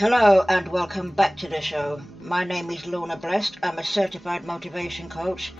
Hello and welcome back to the show. My name is Lorna Blessed. I'm a certified motivation coach,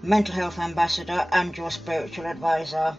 mental health ambassador, and your spiritual advisor.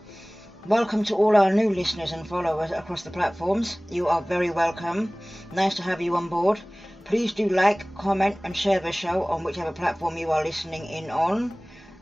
Welcome to all our new listeners and followers across the platforms. You are very welcome. Nice to have you on board. Please do like, comment, and share the show on whichever platform you are listening in on.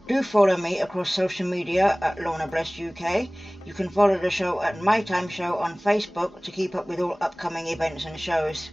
Do follow me across social media at Lorna Blessed UK. You can follow the show at My Time Show on Facebook to keep up with all upcoming events and shows.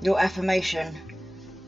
Your affirmation.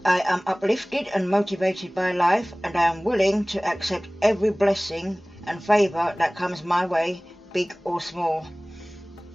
I am uplifted and motivated by life, and I am willing to accept every blessing and favour that comes my way, big or small.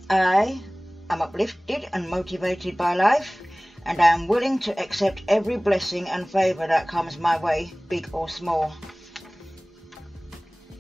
I am uplifted and motivated by life, and I am willing to accept every blessing and favour that comes my way, big or small.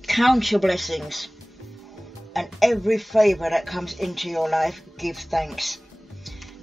Count your blessings, and every favour that comes into your life, give thanks.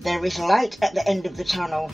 There is light at the end of the tunnel,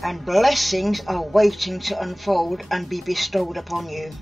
and blessings are waiting to unfold and be bestowed upon you,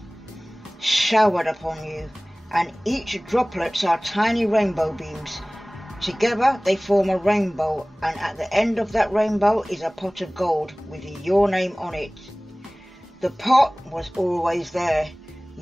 showered upon you, and each droplets are tiny rainbow beams. Together they form a rainbow, and at the end of that rainbow is a pot of gold with your name on it. The pot was always there.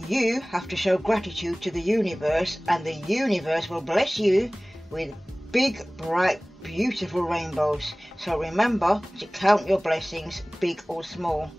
You have to show gratitude to the universe, and the universe will bless you with big, bright, beautiful rainbows. So remember to count your blessings, big or small.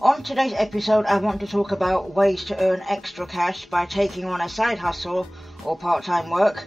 On today's episode, I want to talk about ways to earn extra cash by taking on a side hustle or part time work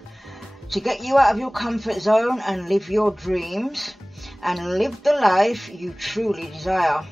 to get you out of your comfort zone and live your dreams and live the life you truly desire.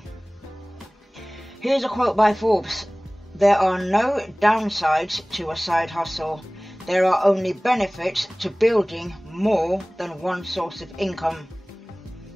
Here's a quote by Forbes There are no downsides to a side hustle. There are only benefits to building more than one source of income.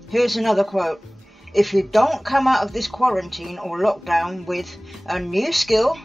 Here's another quote. If you don't come out of this quarantine or lockdown with a new skill,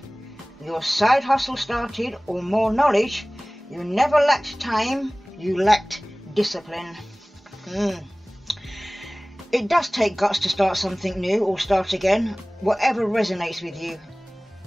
your side hustle started, or more knowledge, you never lacked time, you lacked discipline. Mm. It does take guts to start something new or start again, whatever resonates with you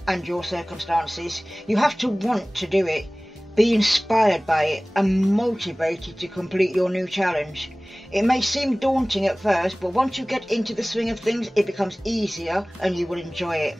and your circumstances. You have to want to do it be inspired by it and motivated to complete your new challenge. It may seem daunting at first, but once you get into the swing of things, it becomes easier and you will enjoy it.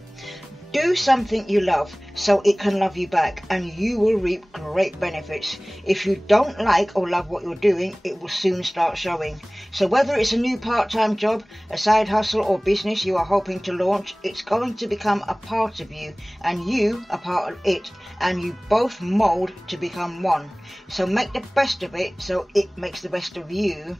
Do something you love so it can love you back and you will reap great benefits. If you don't like or love what you're doing, it will soon start showing. So whether it's a new part-time job, a side hustle or business you are hoping to launch, it's going to become a part of you and you a part of it and you both mold to become one. So make the best of it so it makes the best of you.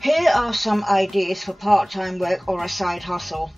Here are some ideas for part-time work or a side hustle.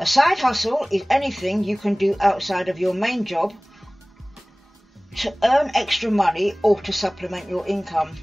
A side hustle is anything you can do outside of your main job to earn extra money or to supplement your income.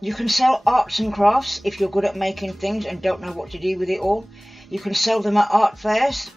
You can sell arts and crafts if you're good at making things and don't know what to do with it all. You can sell them at art fairs,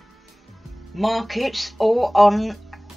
markets, or on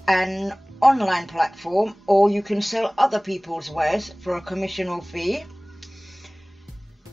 an online platform, or you can sell other people's wares for a commission or fee.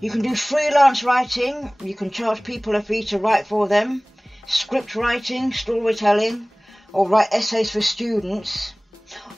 You can do freelance writing, you can charge people a fee to write for them, script writing, storytelling, or write essays for students,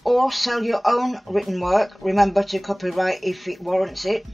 or sell your own written work. Remember to copyright if it warrants it.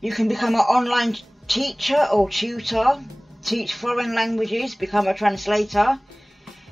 You can become an online teacher or tutor, teach foreign languages, become a translator,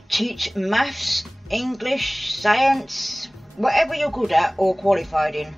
teach maths, English, science, whatever you're good at or qualified in.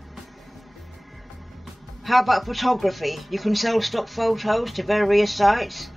How about photography? You can sell stock photos to various sites,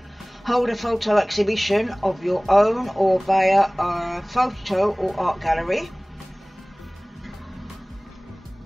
hold a photo exhibition of your own or via a photo or art gallery,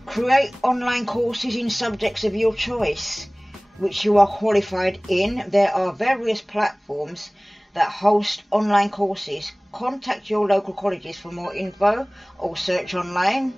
create online courses in subjects of your choice which you are qualified in. There are various platforms that host online courses. Contact your local colleges for more info or search online.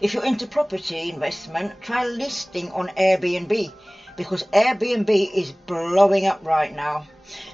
If you're into property investment, try listing on Airbnb because Airbnb is blowing up right now.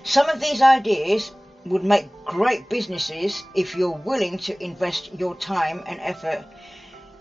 Some of these ideas would make great businesses if you're willing to invest your time and effort.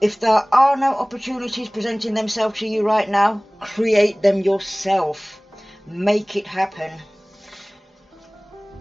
If there are no opportunities presenting themselves to you right now, create them yourself. Make it happen.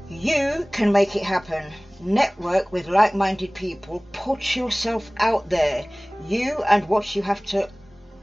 You can make it happen. Network with like minded people, put yourself out there. You and what you have to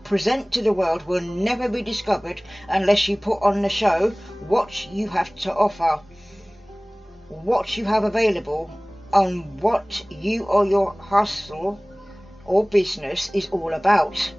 present to the world will never be discovered unless you put on the show what you have to offer, what you have available, and what you or your hustle or business is all about.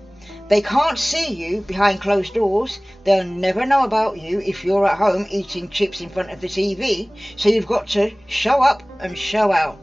They can't see you behind closed doors. They'll never know about you if you're at home eating chips in front of the TV. So you've got to show up and show out.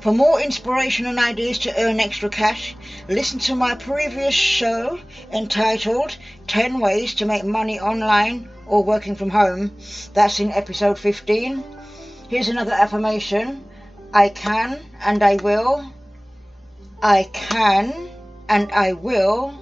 For more inspiration and ideas to earn extra cash, listen to my previous show entitled 10 Ways to Make Money Online or Working from Home. That's in episode 15. Here's another affirmation I can and I will. I can and I will.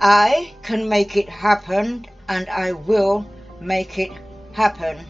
I can make it happen and I will make it happen.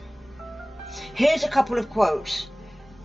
Here's a couple of quotes.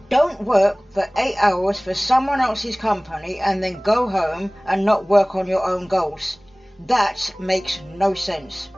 Don't work for eight hours for someone else's company and then go home and not work on your own goals. That makes no sense.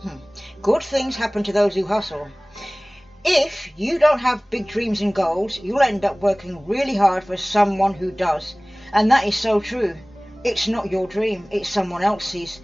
Hmm. Good things happen to those who hustle. If you don't have big dreams and goals, you'll end up working really hard for someone who does. And that is so true. It's not your dream, it's someone else's.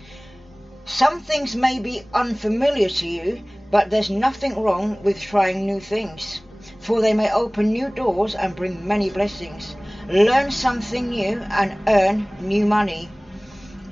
Some things may be unfamiliar to you, but there's nothing wrong with trying new things for they may open new doors and bring many blessings. Learn something new and earn new money.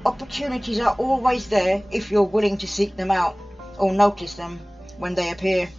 Opportunities are always there if you're willing to seek them out or notice them when they appear.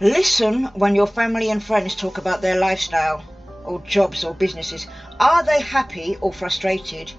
Listen when your family and friends talk about their lifestyle or jobs or businesses. Are they happy or frustrated?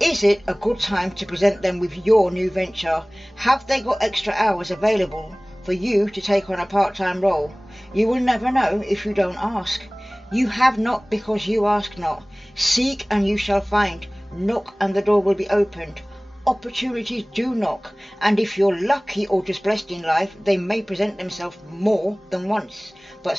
Is it a good time to present them with your new venture? Have they got extra hours available for you to take on a part-time role. You will never know if you don't ask. You have not because you ask not. Seek and you shall find. Knock and the door will be opened. Opportunities do knock, and if you're lucky or just blessed in life, they may present themselves more than once. But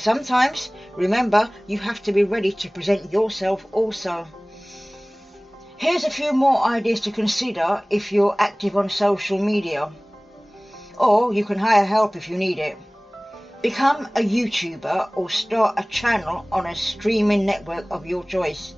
sometimes, remember, you have to be ready to present yourself also. Here's a few more ideas to consider if you're active on social media or you can hire help if you need it. Become a YouTuber or start a channel on a streaming network of your choice.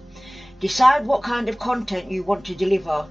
Decide what kind of content you want to deliver.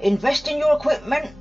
Invest in your equipment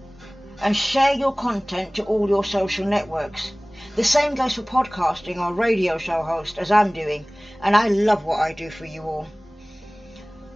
and share your content to all your social networks. The same goes for podcasting or radio show host as I'm doing, and I love what I do for you all.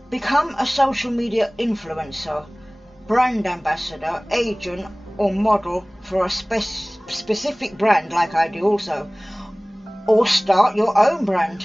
Become a social media influencer, brand ambassador, agent, or model for a spe- specific brand like I do also. Or start your own brand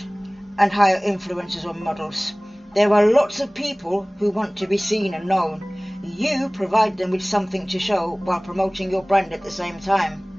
and hire influencers or models. There are lots of people who want to be seen and known. You provide them with something to show while promoting your brand at the same time.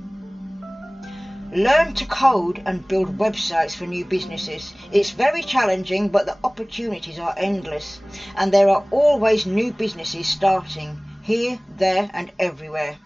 Learn to code and build websites for new businesses. It's very challenging, but the opportunities are endless, and there are always new businesses starting here, there, and everywhere.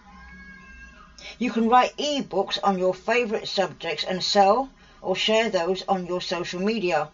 You can write ebooks on your favorite subjects and sell or share those on your social media.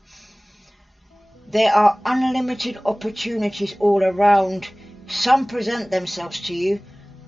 There are unlimited opportunities all around. Some present themselves to you,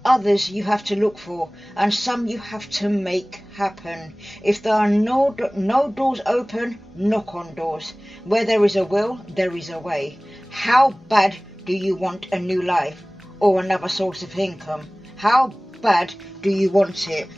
others you have to look for, and some you have to make happen. If there are no, no doors open, knock on doors. Where there is a will, there is a way. How bad do you want a new life or another source of income? How bad do you want it?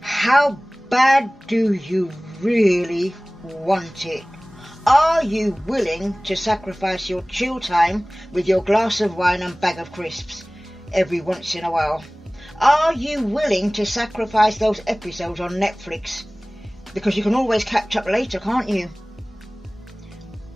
How bad do you really want it? Are you willing to sacrifice your chill time with your glass of wine and bag of crisps every once in a while? Are you willing to sacrifice those episodes on Netflix? Because you can always catch up later, can't you?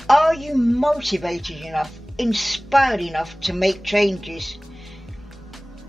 Are you motivated enough, inspired enough to make changes?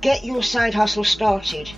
Get your side hustle started.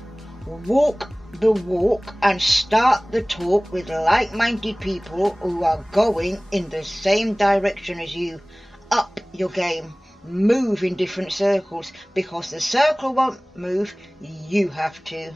Walk the walk and start the talk with like minded people who are going in the same direction as you. Up your game. Move in different circles because the circle won't move, you have to.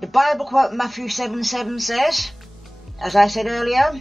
The Bible quote Matthew 7 7 says, as I said earlier,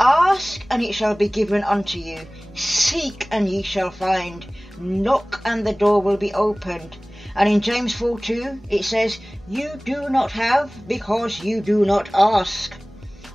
Ask and it shall be given unto you. Seek and ye shall find. Knock and the door will be opened. And in James 4 2, it says, You do not have because you do not ask.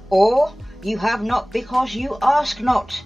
Or you have not because you ask not.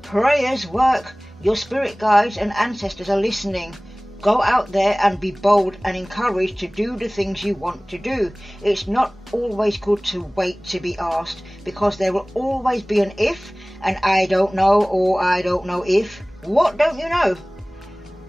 Prayers work. Your spirit guides and ancestors are listening. Go out there and be bold and encouraged to do the things you want to do. It's not always good to wait to be asked because there will always be an if and I don't know or I don't know if. What don't you know?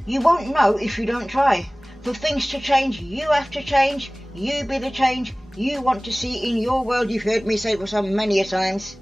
You won't know if you don't try. For things to change, you have to change. You be the change you want to see in your world. You've heard me say it so many a times.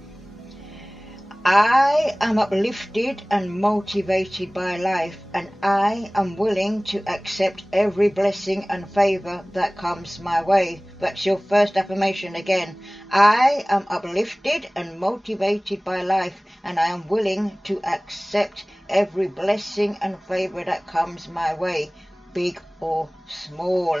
I am uplifted and motivated by life, and I am willing to accept every blessing and favor that comes my way. That's your first affirmation again. I am uplifted and motivated by life, and I am willing to accept every blessing and favor that comes my way, big or small.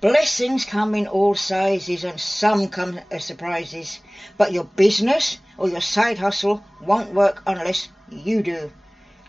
Blessings come in all sizes, and some come as surprises. But your business or your side hustle won't work unless you do.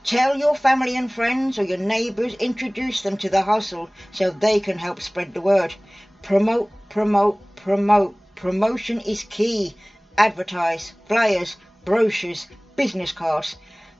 Tell your family and friends or your neighbours, introduce them to the hustle so they can help spread the word. Promote, promote, promote. Promotion is key. Advertise, flyers, brochures, business cards.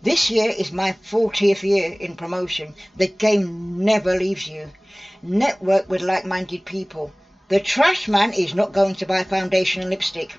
This year is my 40th year in promotion. The game never leaves you. Network with like-minded people. The trash man is not going to buy foundation and lipstick.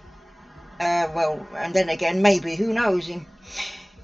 Uh, well, and then again, maybe, who knows? He,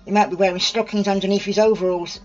he might be wearing stockings underneath his overalls.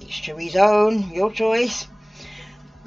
Each to his own, your choice.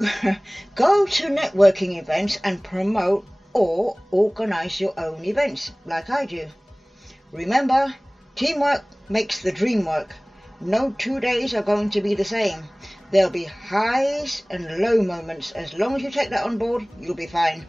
Go to networking events and promote or organise your own events, like I do. Remember, teamwork makes the dream work. No two days are going to be the same. There'll be highs and low moments. As long as you take that on board, you'll be fine.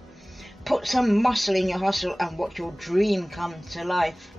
Put some muscle in your hustle and watch your dream come to life.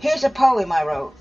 Here's a poem I wrote.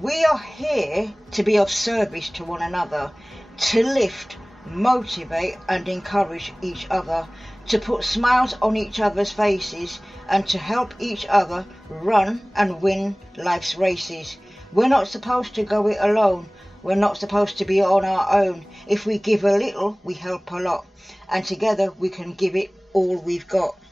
We are here to be of service to one another, to lift, motivate and encourage each other, to put smiles on each other's faces and to help each other run and win life's races. We're not supposed to go it alone. We're not supposed to be on our own. If we give a little, we help a lot. And together we can give it all we've got.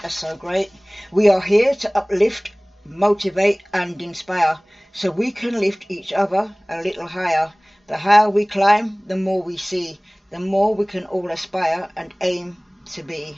That's so great. We are here to uplift, motivate and inspire so we can lift each other a little higher. The higher we climb, the more we see, the more we can all aspire and aim to be.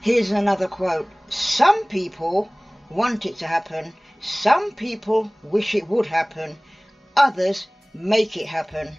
Here's another quote. Some people want it to happen. Some people wish it would happen. Others make it happen.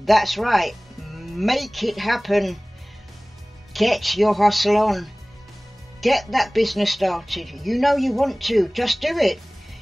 That's right. Make it happen. Get your hustle on. Get that business started. You know you want to. Just do it.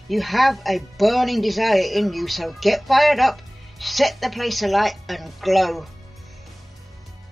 You have a burning desire in you, so get fired up, set the place alight, and glow.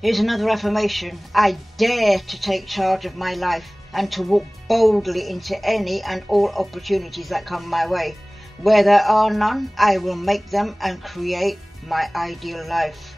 Here's another affirmation. I dare to take charge of my life and to walk boldly into any and all opportunities that come my way. Where there are none, I will make them and create my ideal life.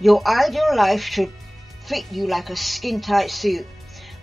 Your ideal life should fit you like a skin tight suit.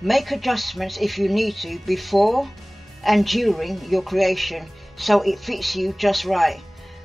Make adjustments if you need to before and during your creation so it fits you just right.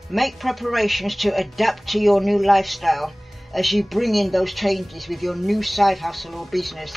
Make preparations to adapt to your new lifestyle as you bring in those changes with your new side hustle or business.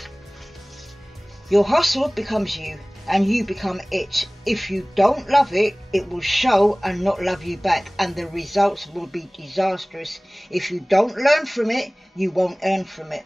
Your hustle becomes you and you become it. If you don't love it, it will show and not love you back and the results will be disastrous. If you don't learn from it, you won't earn from it.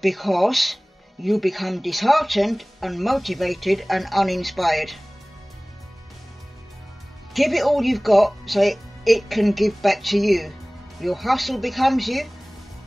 Because you become disheartened, unmotivated, and uninspired. Give it all you've got so it, it can give back to you. Your hustle becomes you,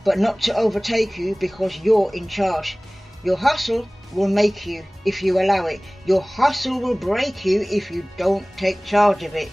but not to overtake you because you're in charge. Your hustle will make you if you allow it. Your hustle will break you if you don't take charge of it.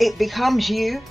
It becomes you.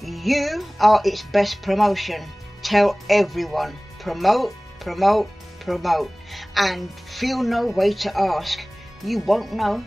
You are its best promotion. Tell everyone. Promote, promote, promote and feel no way to ask. You won't know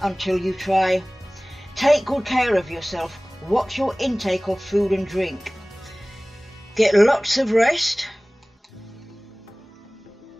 until you try. Take good care of yourself. Watch your intake of food and drink. Get lots of rest.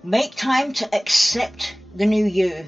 Make time to accept the new you.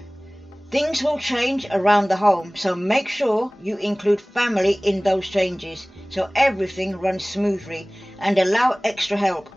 Things will change around the home, so make sure you include family in those changes so everything runs smoothly and allow extra help.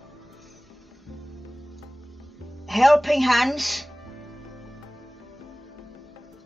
Helping hands,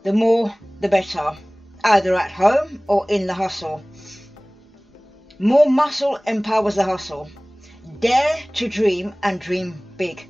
the more the better, either at home or in the hustle. More muscle empowers the hustle. Dare to dream and dream big.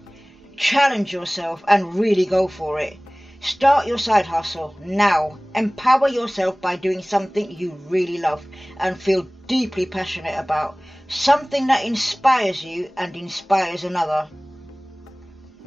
Challenge yourself and really go for it. Start your side hustle now. Empower yourself by doing something you really love and feel deeply passionate about. Something that inspires you and inspires another.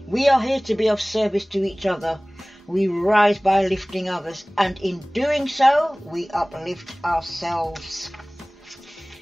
We are here to be of service to each other. We rise by lifting others, and in doing so, we uplift ourselves.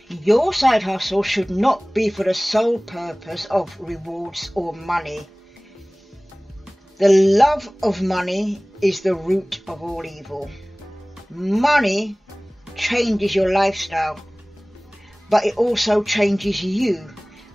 Your side hustle should not be for the sole purpose of rewards or money. The love of money is the root of all evil. Money changes your lifestyle, but it also changes you.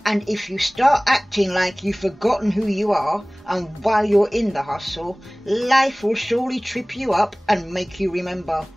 And if you start acting like you've forgotten who you are and while you're in the hustle, life will surely trip you up and make you remember.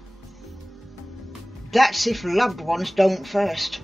That's if loved ones don't first.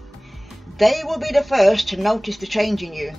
They will be the first to notice the change in you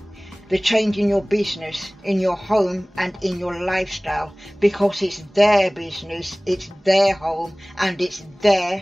the change in your business, in your home, and in your lifestyle because it's their business, it's their home, and it's their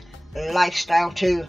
lifestyle too.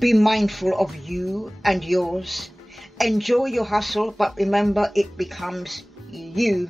Be mindful of you and yours. Enjoy your hustle, but remember it becomes you.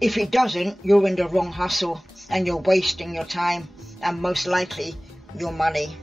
If it doesn't, you're in the wrong hustle and you're wasting your time and most likely your money.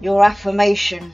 Your affirmation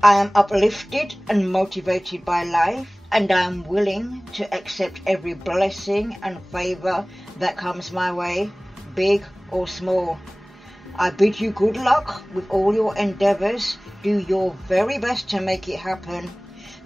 I am uplifted and motivated by life, and I am willing to accept every blessing and favor that comes my way, big or small. I bid you good luck with all your endeavors. Do your very best to make it happen.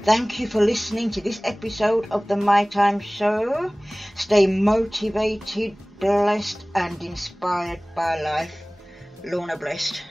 Thank you for listening to this episode of the My Time Show. Stay motivated, blessed, and inspired by life. Lorna Blessed.